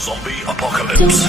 Zombie Apocalypse.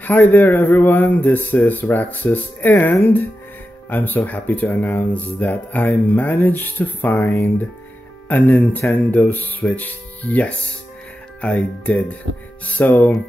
Hi there everyone, this is Raxus and I'm so happy to announce that I managed to find a Nintendo Switch. Yes, I did. So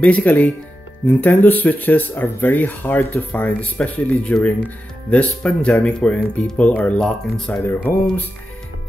basically, Nintendo Switches are very hard to find, especially during this pandemic wherein people are locked inside their homes.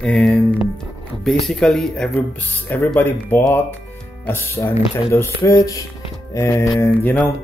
And basically every, everybody bought a, a Nintendo Switch. And you know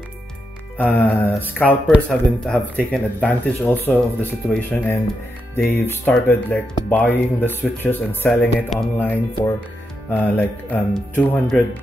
uh, scalpers have been have taken advantage also of the situation. And they've started like buying the switches and selling it online for uh, like um, 200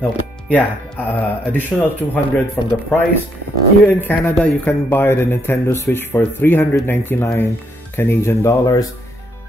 no yeah uh, additional 200 from the price. Here in Canada you can buy the Nintendo Switch for 399 Canadian dollars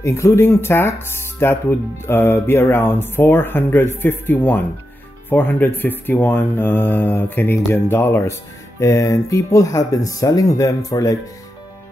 including tax. That would uh, be around 451 451 uh, Canadian dollars. And people have been selling them for like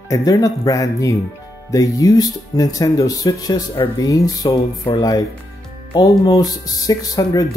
and they're not brand new. The used Nintendo Switches are being sold for like almost $600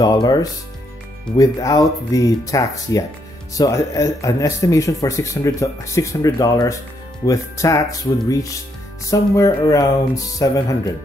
without the tax yet so a, a, an estimation for 600 $600 with tax would reach somewhere around 700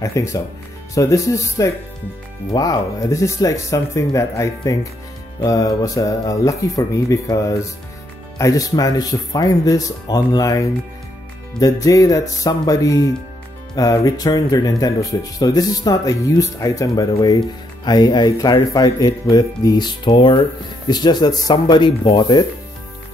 I think so so this is like wow, this is like something that I think uh, was lucky for me because I just managed to find this online the day that somebody uh, returned their Nintendo Switch. So this is not a used item, by the way. I, I clarified it with the store. It's just that somebody bought it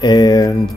and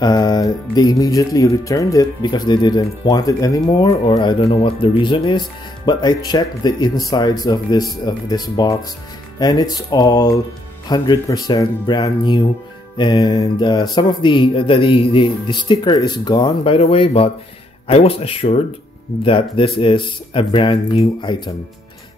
uh, they immediately returned it because they didn't want it anymore or I don't know what the reason is but I checked the insides of this of this box and it's all 100% brand new and uh, some of the, the, the the sticker is gone by the way but I was assured that this is a brand new item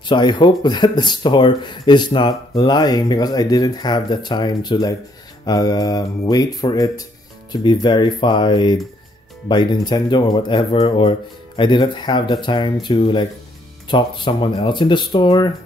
so I hope that the store is not lying because I didn't have the time to like um, wait for it to be verified by Nintendo or whatever, or I didn't have the time to like talk to someone else in the store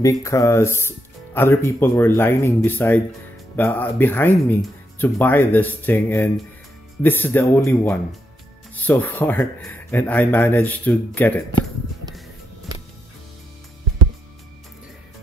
because other people were lining beside uh, behind me to buy this thing and this is the only one so far and I managed to get it.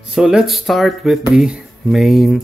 So let's start with the main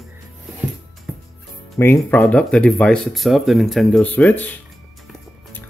main product, the device itself, the Nintendo Switch.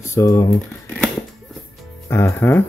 So, uh-huh.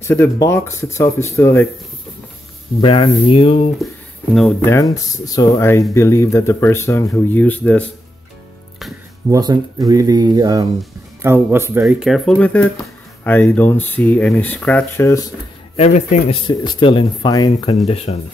So the box itself is still like brand new, no dents. So I believe that the person who used this wasn't really, um, oh, was very careful with it. I don't see any scratches. Everything is still in fine condition.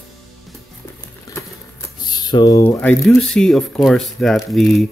So I do see, of course, that the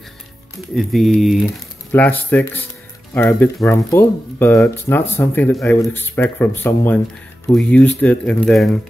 the plastics are a bit rumpled, but not something that I would expect from someone who used it and then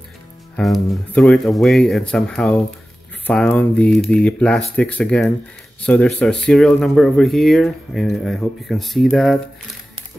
um, threw it away and somehow found the the plastics again. So there's our serial number over here, and I hope you can see that.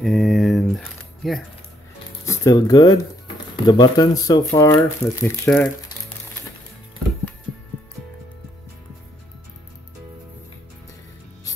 And yeah, still good. The buttons so far, let me check.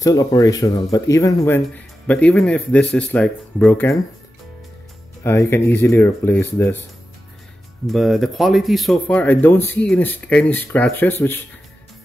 still operational but even when but even if this is like broken uh, you can easily replace this. But the quality so far I don't see any, any scratches which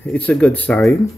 it's a good sign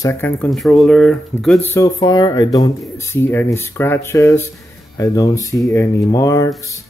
second controller. Good so far. I don't see any scratches. I don't see any marks.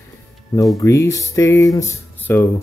No grease stains. So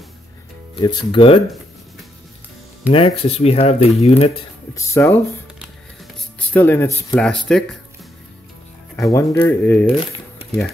it's good. Next is we have the unit itself. It's still in its plastic. I wonder if yeah.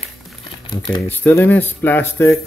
Okay it's still in its plastic.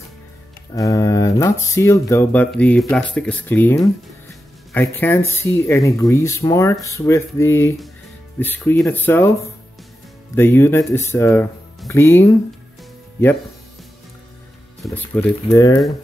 Uh, not sealed though but the plastic is clean I can't see any grease marks with the the screen itself the unit is uh, clean yep so let's put it there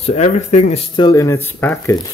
So everything is still in its package.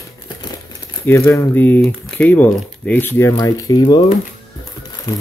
Even the cable, the HDMI cable,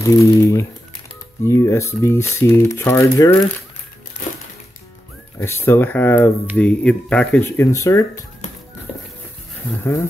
the USB-C charger. I still have the package insert. Uh -huh.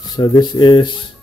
So this is,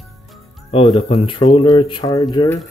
oh, the controller charger.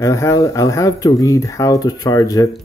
I'll have, I'll have to read how to charge it,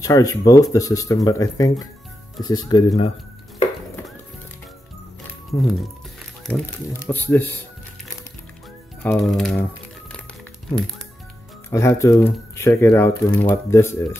charge both the system, but I think this is good enough. Hmm. What, what's this? I'll, uh, hmm. I'll have to check it out on what this is.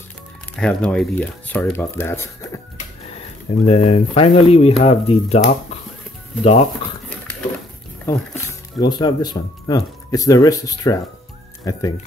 I have no idea. Sorry about that. and then finally we have the dock. Dock. Oh, you also have this one. Oh, it's the wrist strap, I think.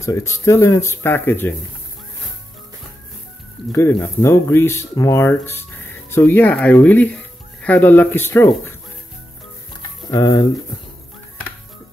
So it's still in its packaging good enough. No grease marks. So yeah, I really had a lucky stroke. Uh,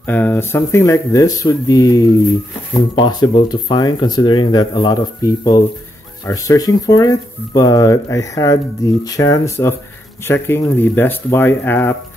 uh, something like this would be impossible to find considering that a lot of people are searching for it but I had the chance of checking the Best Buy app.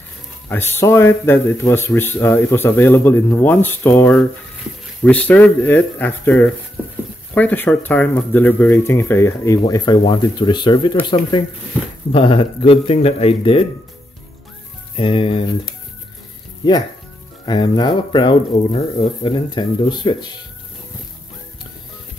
I saw it that it was uh, it was available in one store reserved it after quite a short time of deliberating if I if I wanted to reserve it or something but good thing that I did. And yeah I am now a proud owner of a Nintendo Switch.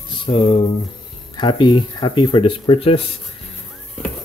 So happy happy for this purchase.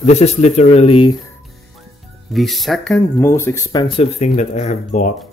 This is literally the second most expensive thing that I have bought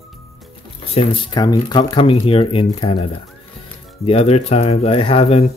since coming com coming here in Canada. The other times I haven't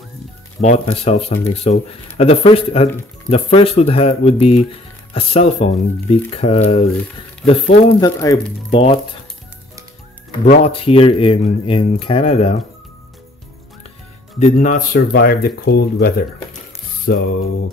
bought myself something. So uh, the first uh, the first would have would be a cell phone because the phone that I bought brought here in in Canada did not survive the cold weather so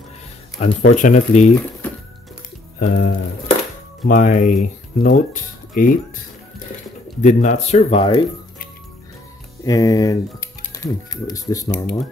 unfortunately uh, my note 8 did not survive and Hmm, is this normal?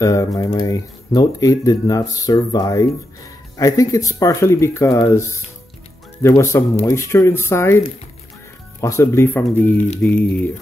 Uh, my, my Note 8 did not survive. I think it's partially because there was some moisture inside, possibly from the, the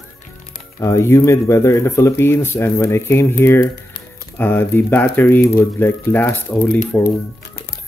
uh, humid weather in the Philippines. And when I came here, uh, the battery would like last only for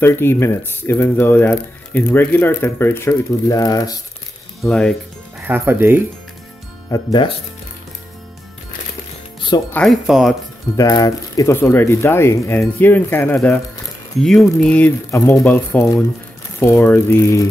30 minutes, even though that in regular temperature, it would last like half a day at best. So I thought that it was already dying and here in Canada you need a mobile phone for the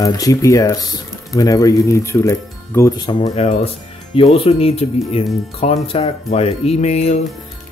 uh, GPS whenever you need to like go to somewhere else. You also need to be in contact via email,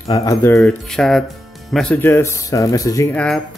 uh, other chat messages, uh, messaging app,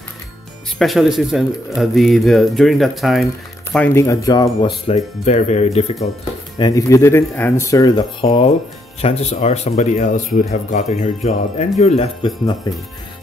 especially since uh, the, the during that time finding a job was like very very difficult and if you didn't answer the call, chances are somebody else would have gotten your job and you're left with nothing.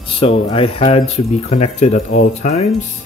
So I had to be connected at all times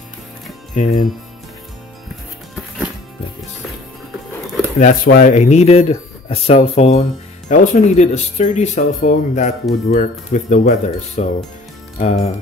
and that's why I needed a cell phone. I also needed a sturdy cell phone that would work with the weather. So uh,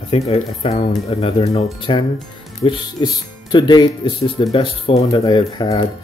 I think I, I, found another Note 10, which is to date is, is the best phone that I have had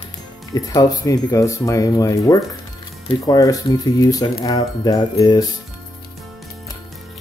it helps me because my, my work requires me to use an app that is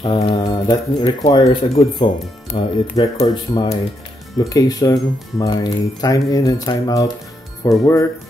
uh, that requires a good phone. Uh, it records my location, my time in and time out for work.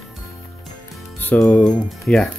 So yeah,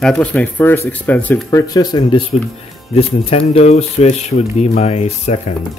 that was my first expensive purchase, and this would this Nintendo Switch would be my second.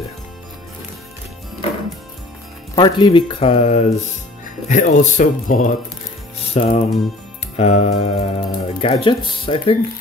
Partly because I also bought some uh, gadgets, I think.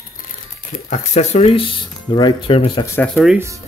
Accessories. The right term is accessories.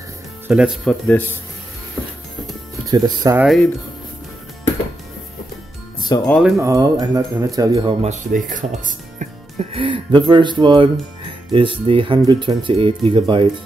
So let's put this to the side. So all in all, I'm not to tell you how much they cost. the first one is the 128 gigabyte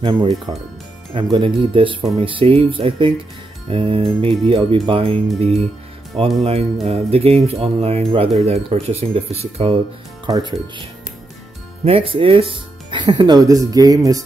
memory card. I'm gonna need this for my saves, I think, and maybe I'll be buying the online uh, the games online rather than purchasing the physical cartridge. Next is no, this game is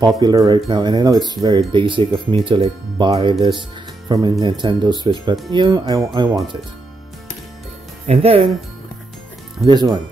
popular right now, and I know it's very basic of me to like buy this from a Nintendo Switch, but you know I, I want it. And then this one,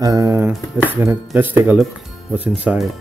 uh, let's gonna let's take a look what's inside.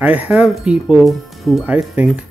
I have people who I think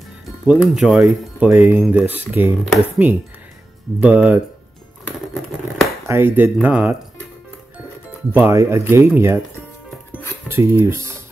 will enjoy playing this game with me, but I did not buy a game yet to use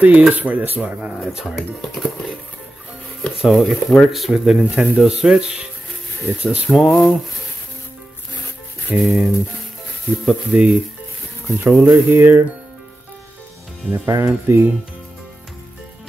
to use for this one. Ah, it's hard. So it works with the Nintendo Switch. It's a small and you put the controller here and apparently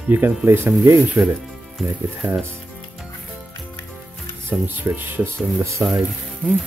you can play some games with it like it has some switches on the side hmm.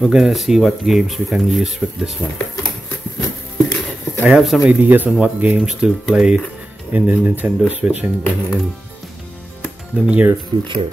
we're gonna see what games we can use with this one I have some ideas on what games to play in the Nintendo Switch in, in, in the near future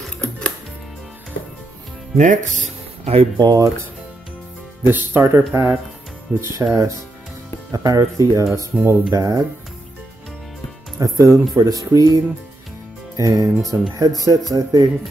next I bought this starter pack which has apparently a small bag, a film for the screen, and some headsets I think.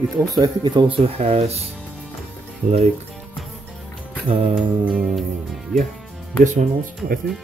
It also I think it also has like uh, this one also I think?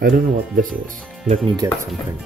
I don't know what this is. Let me get something.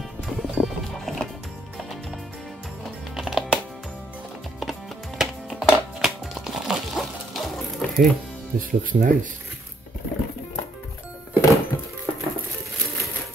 Okay this looks nice.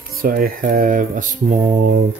So I have a small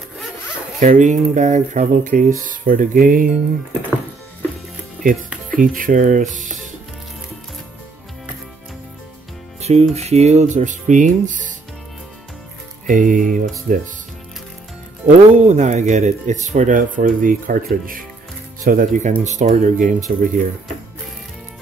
carrying bag travel case for the game. It features two shields or screens a what's this oh now I get it it's for the for the cartridge so that you can store your games over here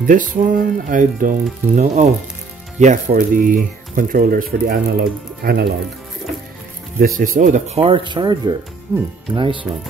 this one I don't know oh yeah for the controllers for the analog analog this is, oh, the car charger. Hmm, nice one.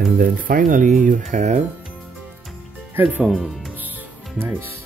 And then finally you have headphones. Nice.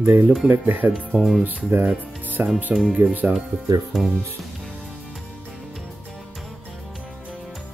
They look like the headphones that Samsung gives out with their phones.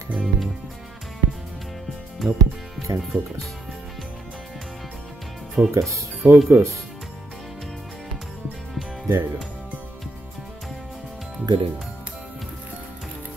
Can... Nope, can't focus. Focus, focus. There you go. Good enough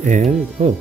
and oh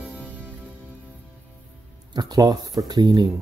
a cloth for cleaning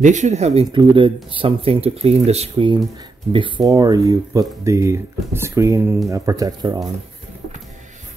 they should have included something to clean the screen before you put the screen uh, protector on.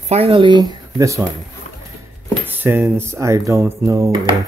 Finally this one. Since I don't know if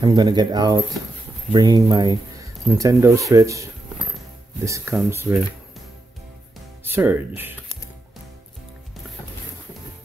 I'm gonna get out bringing my Nintendo Switch this comes with Surge.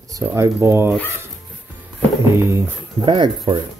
So I bought a bag for it.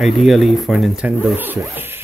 Ideally for Nintendo Switch.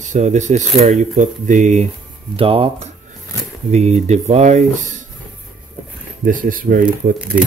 So this is where you put the dock, the device. This is where you put the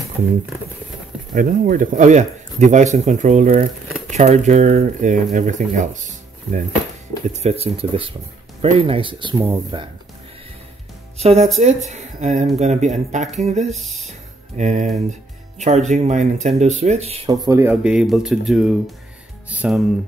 I don't know where the oh yeah, device and controller, charger, and everything else. And then it fits into this one. Very nice small bag. So that's it. I'm gonna be unpacking this and charging my Nintendo Switch. Hopefully I'll be able to do some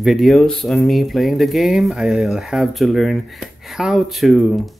videos on me playing the game. I'll have to learn how to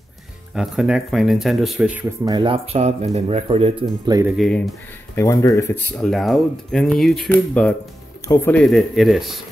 uh, connect my Nintendo Switch with my laptop and then record it and play the game. I wonder if it's allowed in YouTube, but hopefully it, it is.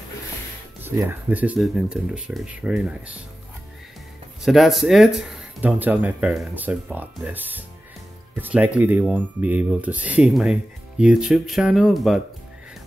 So yeah, this is the Nintendo Switch. Very nice. So that's it. Don't tell my parents I bought this. It's likely they won't be able to see my YouTube channel, but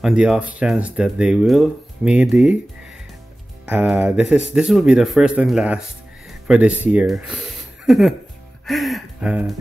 on the off chance that they will, maybe. Uh, this is this will be the first and last for this year. uh,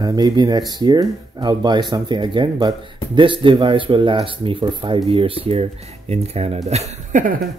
uh, maybe next year I'll buy something again, but this device will last me for five years here in Canada.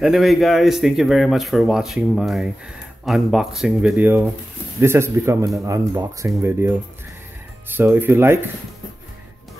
anyway, guys, thank you very much for watching my unboxing video this has become an unboxing video so if you like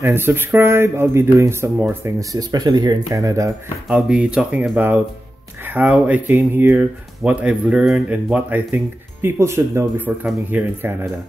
and subscribe. I'll be doing some more things, especially here in Canada. I'll be talking about how I came here, what I've learned, and what I think people should know before coming here in Canada.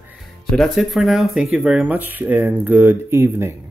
So that's it for now. Thank you very much and good evening.